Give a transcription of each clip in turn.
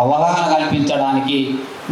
అవగాహన కల్పించడానికి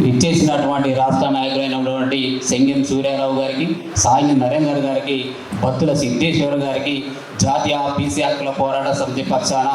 ఇచ్చేసినటువంటి రాష్ట్ర నాయకులైనటువంటి సెంగెం సూర్యారావు గారికి సాయి నరేందర్ గారికి భత్తుల సిద్ధేశ్వర గారికి జాతీయ బీసీ హక్కుల పోరాట సమితి పక్షాన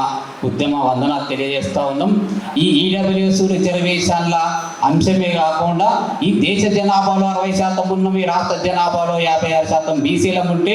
ఉద్యమ వందన తెలియజేస్తూ ఉన్నాం. ఈ ఈడబ్ల్యూఎస్ రిజర్వేషన్ల అంశమే కాకుండా ఈ దేశ జనాభాలో అరవై శాతం ఉన్నాం ఈ రాష్ట్ర జనాభాలో యాభై ఆరు శాతం బీసీలం ఉంటే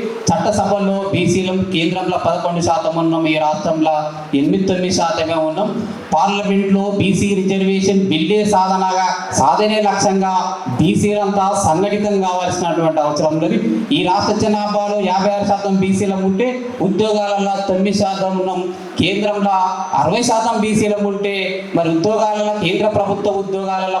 చట్టసభల్లో బీసీలం కేంద్రంలో పదకొండు శాతం ఉన్నాం ఈ రాష్ట్రంలో ఎనిమిది తొమ్మిది శాతమే ఉన్నాం. పార్లమెంట్లో బీసీ రిజర్వేషన్ బిల్లే సాధనగా సాధనే లక్ష్యంగా బీసీలంతా సంఘటితం కావాల్సినటువంటి అవసరం ఉన్నది. ఈ రాష్ట్ర జనాభాలో యాభై ఆరు శాతం బీసీలం ఉంటే ఉద్యోగాలలో తొమ్మిది శాతం ఉన్నాం. కేంద్రంలో అరవై శాతం బీసీలకు ఉంటే మరి ఉద్యోగాలలో కేంద్ర ప్రభుత్వ ఉద్యోగాలలో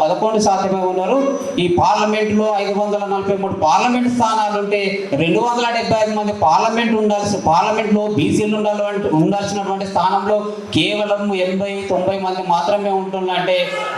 పదకొండు శాతమే ఉన్నారు. ఈ పార్లమెంట్లో ఐదు వందల నలభై మూడు పార్లమెంట్ స్థానాలు ఉంటే రెండు వందల డెబ్బై ఐదు మంది పార్లమెంట్ ఉండాల్సి పార్లమెంట్లో బీసీలు ఉండాలి ఉండాల్సినటువంటి స్థానంలో కేవలం ఎనభై తొంభై మంది మాత్రమే ఉంటుందంటే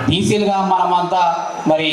బీసీలుగా మనమంతా మరి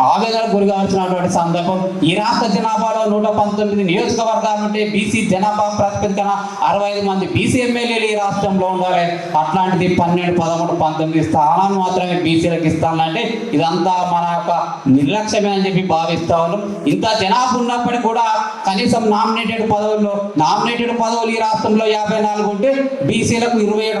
ఆవేదన గురి కావాల్సినటువంటి సందర్భం. ఈ రాష్ట్ర జనాభాలో నూట పంతొమ్మిది నియోజకవర్గాలు ఉంటే బీసీ జనాభా ప్రాతిపదికన అరవై ఐదు మంది బీసీ ఎమ్మెల్యేలు ఈ రాష్ట్రంలో ఉండాలి అట్లాంటిది పన్నెండు పదమూడు పంతొమ్మిది స్థానాలు మాత్రమే బీసీలకు ఇస్తానంటే ఇదంతా మన యొక్క నిర్లక్ష్యమే అని చెప్పి భావిస్తా ఉన్నాం. ఇంత జనాభా ఉన్నప్పటికీ కూడా కనీసం నామినేటెడ్ పదవుల్లో నామినేటెడ్ పదవులు ఈ రాష్ట్రంలో యాభై నాలుగు ఉంటే బీసీలకు ఇరవై ఏడు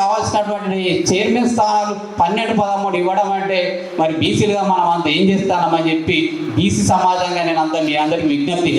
రావాల్సినటువంటి చైర్మన్ స్థానాలు పన్నెండు పదమూడు ఇవ్వడం అంటే మరి బీసీలుగా మనం అంత ఏం చేస్తానమని చెప్పి బీసీ సమాజంగా నేను అంత మీ అందరికి విజ్ఞప్తి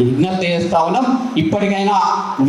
విజ్ఞప్తి చేస్తా ఉన్నాం. ఇప్పటికైనా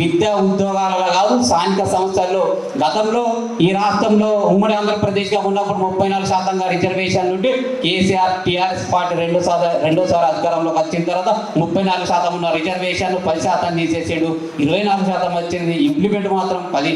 విద్యా ఉద్యోగాలలో కాదు స్థానిక సంస్థల్లో గతంలో ఈ రాష్ట్రంలో ఉమ్మడి ఆంధ్రప్రదేశ్గా ఉన్నప్పుడు ముప్పై నాలుగు శాతంగా రిజర్వేషన్ నుండి కేసీఆర్ టీఆర్ఎస్ పార్టీ రెండు సార్ రెండోసారి అధికారంలోకి వచ్చిన తర్వాత ముప్పై నాలుగు శాతం ఉన్న రిజర్వేషన్ పది శాతం తీసేసాడు. ఇరవై నాలుగు శాతం వచ్చింది. ఇంప్లిమెంట్ మాత్రం పది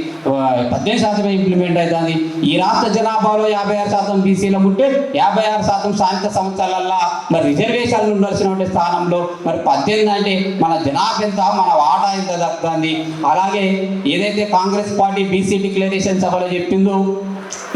పద్దెనిమిది శాతమే ఇంప్లిమెంట్ అవుతుంది. ఈ రాష్ట్ర జనాభాలో యాభై ఆరు శాతం బీసీలో ఉంటే యాభై ఆరు శాతం స్థానిక సంస్థలల్లో మరి రిజర్వేషన్లు ఉండాల్సినటువంటి స్థానంలో మరి పద్దెనిమిది అంటే మన జనాభా ఎంత మన వాటా ఎంత దక్కుతుంది అలాగే ఏదైతే కాంగ్రెస్ పార్టీ బీసీ డిక్లరేషన్ సభలో చెప్పిందో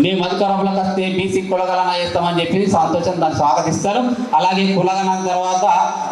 మేము అధికారంలోకి వస్తే బీసీ కులగణన చేస్తామని చెప్పి సంతోషం దాన్ని స్వాగతిస్తారు. అలాగే కులగణన తర్వాత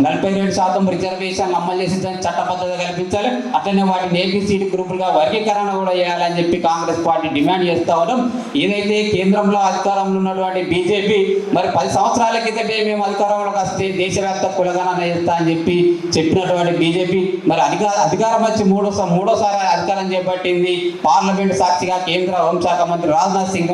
నలభై రెండు శాతం రిజర్వేషన్ అమలు చేసి చట్టబద్ధత కల్పించాలి. అట్లనే వాటిని ఏబిసిడి గ్రూపులుగా వర్గీకరణ కూడా చేయాలని చెప్పి కాంగ్రెస్ పార్టీ డిమాండ్ చేస్తా ఉన్నాం. ఏదైతే కేంద్రంలో అధికారంలో ఉన్నటువంటి బీజేపీ మరి పది సంవత్సరాల క్రితమే మేము అధికారంలోకి వస్తే దేశవ్యాప్త కులగణన చేస్తా అని చెప్పి చెప్పినటువంటి బీజేపీ మరి అధికార అధికారం వచ్చి మూడోసారి మూడోసారి అధికారం చేపట్టింది. పార్లమెంట్ సాక్షిగా కేంద్ర హోంశాఖ మంత్రి రాజ్నాథ్ సింగ్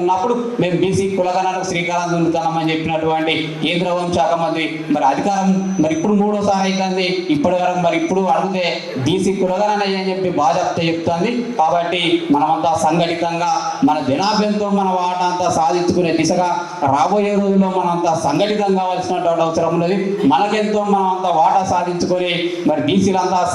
ఉన్నప్పుడు మేము బీసీ కులగణనకు శ్రీకారం చుండుతున్నామని చెప్పినటువంటి కేంద్ర హోంశాఖ మంత్రి. మరి అధికారం మరి ఇప్పుడు మూడోసారి అవుతుంది ఇప్పటి వరకు మరి ఇప్పుడు అడిగితే బీసీ కులగణన అని చెప్పి భాజపా చెప్తుంది. కాబట్టి మనమంతా సంఘటితంగా మన జనాభ్యంతో మన వాటా అంతా సాధించుకునే దిశగా రాబోయే రోజుల్లో మనంతా సంఘటితం కావాల్సినటువంటి అవసరం ఉన్నది. మనకెంతో మనం అంతా వాటా సాధించుకొని మరి బీసీలంతా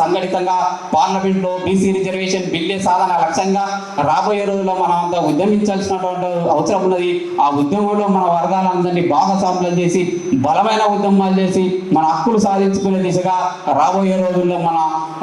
సంఘటితంగా పార్లమెంట్లో బీసీ రిజర్వేషన్ బిల్లే సాధన లక్ష్యంగా రాబోయే రోజుల్లో మనం అంతా ఉద్యమించాల్సినటువంటి అవసరం ఉన్నది ఆ ఉద్యమంలో మన వర్గాలందరినీ భాగస్వాములు చేసి బలమైన ఉద్యమాలు చేసి మన హక్కులు సాధించుకునే దిశగా రాబోయే రోజుల్లో మన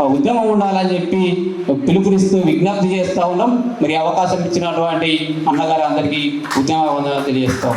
ఉద్యమం ఉండాలని చెప్పి పిలుపునిస్తూ విజ్ఞప్తి చేస్తా ఉన్నాం. మరి అవకాశం ఇచ్చినటువంటి అన్నగారు అందరికీ ఉద్యమ వందనాలు తెలియజేస్తాం